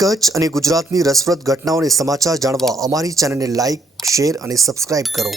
કચ્છ અને ગુજરાતની રસપ્રદ ઘટનાઓને સમાચાર જાણવા અમારી ચેનલને લાઇક શેર અને સબસ્ક્રાઇબ કરો.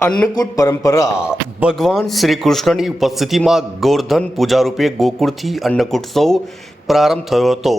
અન્નકૂટ પરંપરા. ભગવાન શ્રી કૃષ્ણની ઉપસ્થિતિમાં ગોર્ધન પૂજારૂપે ગોકુળથી અન્નકૂટોત્સવ પ્રારંભ થયો હતો.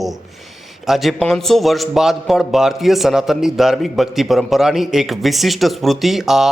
આજે પાંચસો વર્ષ બાદ પણ ભારતીય સનાતનની ધાર્મિક ભક્તિ પરંપરાની એક વિશિષ્ટ સ્મૃતિ આ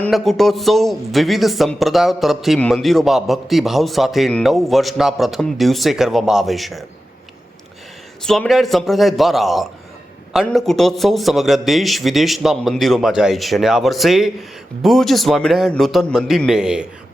અન્નકૂટોત્સવ વિવિધ સંપ્રદાયો તરફથી મંદિરોમાં ભક્તિભાવ સાથે નવ વર્ષના પ્રથમ દિવસે કરવામાં આવે છે. સ્વામિનારાયણ સંપ્રદાય દ્વારા અન્નકૂટોત્સવ સમગ્ર દેશ વિદેશના મંદિરોમાં જાય છે અને આ વર્ષે ભુજ સ્વામિનારાયણ નૂતન મંદિરને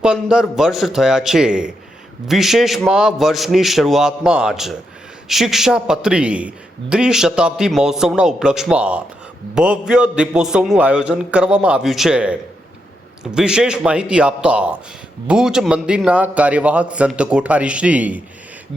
પંદર વર્ષ થયા છે. વિશેષમાં વર્ષની શરૂઆતમાં જ શિક્ષાપત્રી દ્વિશતાબ્દી મહોત્સવના ઉપલક્ષમાં ભવ્ય દીપોત્સવનું આયોજન કરવામાં આવ્યું છે. વિશેષ માહિતી આપતા ભુજ મંદિરના કાર્યવાહક સંત કોઠારી શ્રી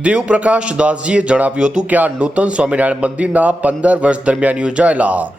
દેવપ્રકાશ દાસજીએ જણાવ્યું હતું કે આ નૂતન સ્વામિનારાયણ મંદિરના પંદર વર્ષ દરમિયાન યોજાયેલા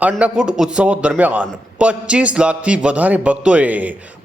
અન્નકૂટ ઉત્સવો દરમિયાન પચીસ લાખથી વધારે ભક્તોએ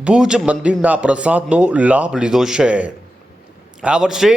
ભુજ મંદિરના પ્રસાદનો લાભ લીધો છે. આ વર્ષે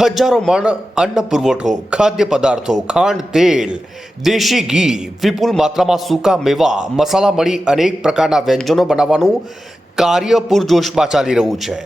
હજારો મણ અન્ન પુરવઠો, ખાદ્ય પદાર્થો, ખાંડ, તેલ, દેશી ઘી, વિપુલ માત્રામાં સૂકા મેવા, મસાલા મળી અનેક પ્રકારના વ્યંજનો બનાવવાનું કાર્ય પૂરજોશમાં ચાલી રહ્યું છે.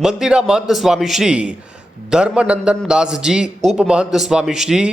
મંદિરના મહંત સ્વામી શ્રી ધર્મનંદન દાસજી, ઉપમહંત સ્વામી શ્રી,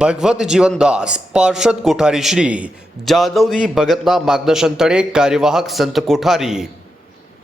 ભગવત જીવનદાસ પાર્ષદ કોઠારી શ્રી, જાદવજી ભગતના માર્ગદર્શન તળે કાર્યવાહક સંત કોઠારી,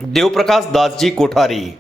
દેવપ્રકાશ દાસજી કોઠારી,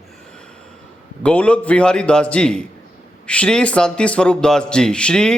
ગૌલોક વિહારી દાસજી, શ્રી શાંતિ સ્વરૂપ દાસજી, શ્રી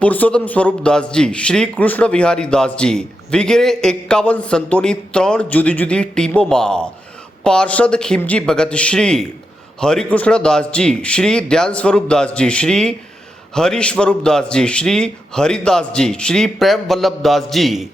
પુરુષોત્તમ સ્વરૂપ દાસજી, શ્રી કૃષ્ણ વિહારી દાસજી વગેરે એકાવન સંતોની ત્રણ જુદી જુદી ટીમોમાં પાર્ષદ ખીમજી ભગત શ્રી હરિકૃષ્ણ દાસજી શ્રી ધ્યાન સ્વરૂપ દાસજી શ્રી હરિસ્વરૂપ દાસજી શ્રી હરિદાસજી, શ્રી પ્રેમ વલ્લભ દાસજી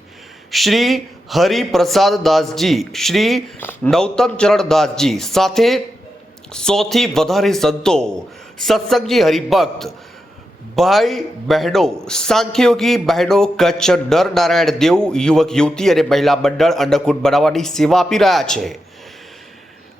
શ્રી હરિપ્રસાદ દાસજી શ્રી નવતમ ચરણ દાસજી સાથે સૌથી વધારે સંતો સત્સંગજી હરિભક્ત, ભાઈ બહેનો, સાંખ્યોગી બહેનો, કચ્છ નર નારાયણ દેવ, યુવક, યુવતી અને મહિલા મંડળ અન્નકૂટ બનાવવાની સેવા આપી રહ્યા છે.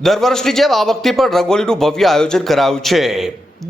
દર વર્ષની જેમ આ વખતે પણ રંગોલીનું ભવ્ય આયોજન કરાયું છે.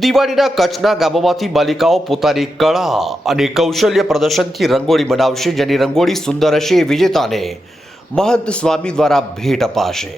દિવાળીના કચ્છના ગામોમાંથી બાલિકાઓ પોતાની કળા અને કૌશલ્ય પ્રદર્શનથી રંગોળી બનાવશે, જેની રંગોળી સુંદર હશે એ વિજેતાને મહંત સ્વામી દ્વારા ભેટ અપાશે.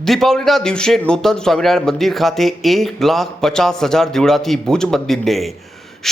દીપાવલીના દિવસે નૂતન સ્વામિનારાયણ મંદિર ખાતે એક લાખ પચાસ હજાર દીવડાથી ભુજ મંદિરને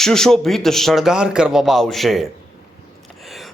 સુશોભિત શણગાર કરવામાં આવશે.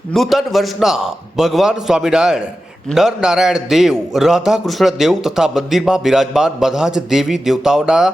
નૂતન વર્ષના ભગવાન સ્વામિનારાયણ નર નારાયણ દેવ રાધા કૃષ્ણ દેવ તથા મંદિરમાં બિરાજમાન બધા જ દેવી દેવતાઓના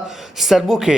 સન્મુખે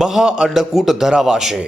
મહા અન્નકૂટ ધરાવાશે.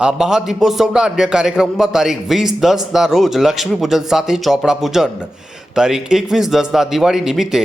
આ મહાદીપોત્સવના અન્ય કાર્યક્રમોમાં તારીખ વીસ દસના રોજ લક્ષ્મી પૂજન સાથે ચોપડા પૂજન, તારીખ એકવીસ દસના દિવાળી નિમિત્તે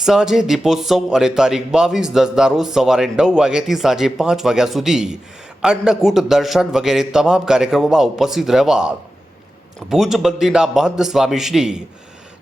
સાંજે દીપોત્સવ અને તારીખ બાવીસ દસના રોજ સવારે નવ વાગ્યાથી સાંજે પાંચ વાગ્યા સુધી અન્નકૂટ દર્શન વગેરે તમામ કાર્યક્રમોમાં ઉપસ્થિત રહેવા ભુજ મંદિરના મહંત સ્વામી શ્રી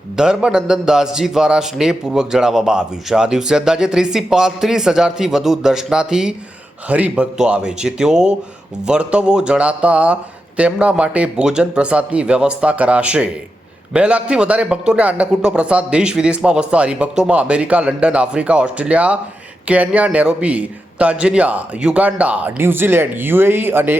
ધર્મનંદન દાસજી દ્વારા સ્નેહપૂર્વક જણાવવામાં આવ્યું છે. આ દિવસે અંદાજે ત્રીસથી પાંત્રીસ હજારથી વધુ દર્શનાથી હરિભક્તો આવે છે. તેઓ વર્તવો જણાતા તેમના માટે ભોજન પ્રસાદની વ્યવસ્થા કરાશે. બે લાખથી વધારે ભક્તોને અન્નકૂટનો પ્રસાદ દેશ વિદેશમાં વસતા હરિભક્તોમાં America, London, Africa, Australia, Kenya, Nairobi, Tanzania, Uganda, New Zealand, UAE અને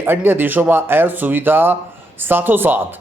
અન્ય દેશોમાં એર સુવિધા સાથોસાથ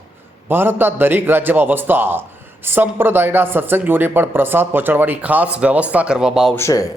ભારતના દરેક રાજ્યમાં વસતા સંપ્રદાયના સત્સંગીઓને પણ પ્રસાદ પહોંચાડવાની ખાસ વ્યવસ્થા કરવામાં આવશે.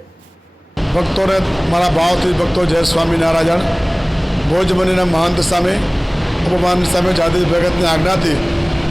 ભક્તોને મારા ભાવથી ભક્તો જય સ્વામિનારાયણ નારાયણ. ભોજમનીના મહંત સામે ઉપમાન સામે જાતિ ભગતની આજ્ઞાથી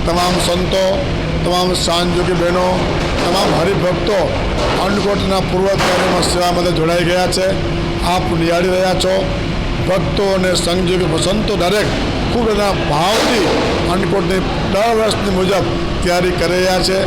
તમામ સંતો, તમામ સાંજોગી બહેનો, તમામ હરિભક્તો અન્નકોટના પૂર્વ કાર્યમાં સેવા માટે જોડાઈ ગયા છે. આપ નિહાળી રહ્યા છો. ભક્તો અને સંજોગી સંતો દરેક ખૂબ એના ભાવથી અન્નકોટની દર વર્ષની મુજબ તૈયારી કરી રહ્યા છે.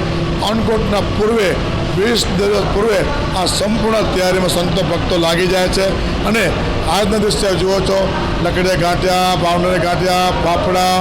અન્નકોટના પૂર્વે, વીસ દિવસ પૂર્વે આ સંપૂર્ણ તૈયારીમાં સંતો ભક્તો લાગી જાય છે. અને આજના દિવસે જુઓ છો, લકડીયા ગાંઠિયા, ભાવનગર ગાંઠિયા, ફાફડા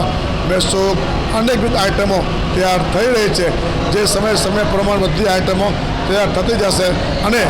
મેસૂપ અનેકવિધ આઇટમો તૈયાર થઈ રહી છે. જે સમય સમય પ્રમાણે બધી આઇટમો તૈયાર થતી જશે. અને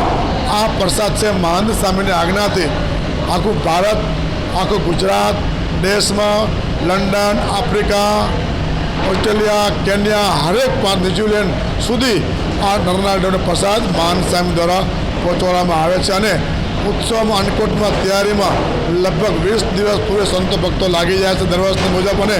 આ પ્રસાદ છે મહાનંદ સ્વામીની આજ્ઞાથી આખું ભારત, આખું ગુજરાત, દેશમાં લંડન, આફ્રિકા, ઓસ્ટ્રેલિયા, કેન્યા, હરેક પાંચ ન્યુઝીલેન્ડ સુધી આ નરનાડોનો પ્રસાદ માન સ્વામી દ્વારા પહોંચવામાં આવે છે અને ઉત્સવમાં અન્નકૂટમાં તૈયારીમાં લગભગ વીસ દિવસ પૂરે સંતો ભક્તો લાગી જાય છે. દર વર્ષની મુજબ અને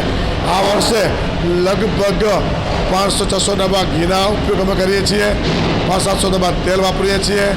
આ વર્ષે લગભગ પાંચસો છસો ડબ્બા ઘીના ઉપયોગ અમે કરીએ છીએ. પાંચ સાતસો ડબ્બા તેલ વાપરીએ છીએ.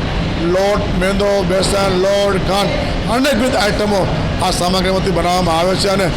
લોટ, મેંદો બેસન લોટ ખાંડ અનેકવિધ આઇટમો આ સામગ્રીમાંથી બનાવવામાં આવે છે અને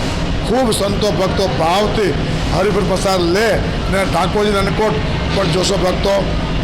ખૂબ સંતો ભક્તો ભાવથી હરિપુર પ્રસાદ લે અને ઠાકોરજી અન્નકોટ પણ જોશો ભક્તો.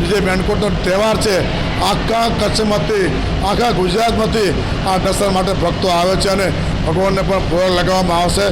બીજે મેનકોટનો તહેવાર છે. આખા કચ્છમાંથી, આખા ગુજરાતમાંથી આ દર્શન માટે ભક્તો આવે છે અને ભગવાનને પણ ભોગ લગાવવામાં આવશે.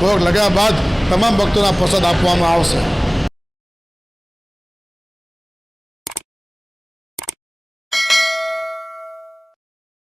ભોગ લગાવ્યા બાદ તમામ ભક્તોના પ્રસાદ આપવામાં આવશે.